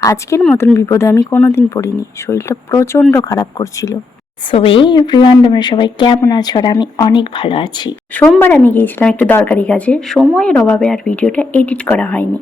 আজকের মতন বিপদে আমি কোনোদিন পড়িনি। শরীরটা প্রচণ্ড খারাপ করছিল। সো এই এভরিওয়ান তোমরা সবাই কেমন আছো আর আমি অনেক ভালো আছি। সোমবার আমি গিয়েছিলাম একটু দরকারি কাজে। সময়ের অভাবে আর ভিডিওটা এডিট করা হয়নি।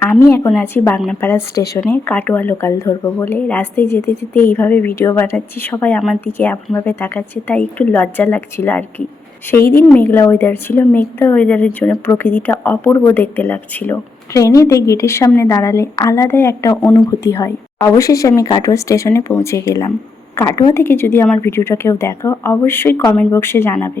আমি এখন আছি বাগনাপাড়া স্টেশনে কাটোয়া লোকাল ধরবো বলে। রাস্তায় যেতে যেতে এইভাবে ভিডিও বানাচ্ছি, সবাই আমার দিকে এমনভাবে তাকাচ্ছে, তাই একটু লজ্জা লাগছিল আর কি। সেই দিন মেঘলা ওয়েদার ছিল। মেঘলা ওয়েদারের জন্য প্রকৃতিটা অপূর্ব দেখতে লাগছিল। ট্রেনেতে গেটের সামনে দাঁড়ালে আলাদাই একটা অনুভূতি হয়। অবশেষে আমি কাটোয়া স্টেশনে পৌঁছে গেলাম। কাটোয়া থেকে যদি আমার ভিডিওটা কেউ দেখো, অবশ্যই কমেন্ট বক্সে জানাবে।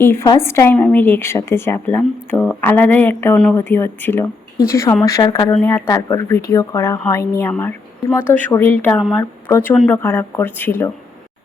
এই ফার্স্ট টাইম আমি রিক্সাতে চাপলাম, তো আলাদাই একটা অনুভূতি হচ্ছিল। কিছু সমস্যার কারণে আর তারপর ভিডিও করা হয়নি আমার। মতো শরীরটা আমার প্রচণ্ড খারাপ করছিল।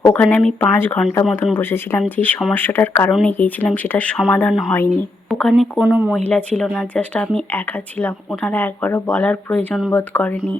ওখানে আমি পাঁচ ঘণ্টা মতন বসেছিলাম যে সমস্যাটার কারণে গিয়েছিলাম, সেটার সমাধান হয়নি। ওখানে কোনো মহিলা ছিল না জাস্ট আমি একা ছিলাম। ওনারা একবারও বলার প্রয়োজন বোধ করেনি।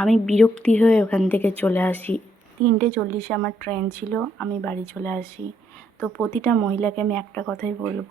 আমি বিরক্তি হয়ে ওখান থেকে চলে আসি। তিনটে চল্লিশে আমার ট্রেন ছিল, আমি বাড়ি চলে আসি। তো প্রতিটা মহিলাকে আমি একটা কথাই বলব,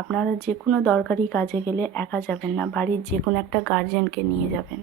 আপনারা যে কোনো দরকারি কাজে গেলে একা যাবেন না, বাড়ির যে কোনো একটা গার্জেনকে নিয়ে যাবেন।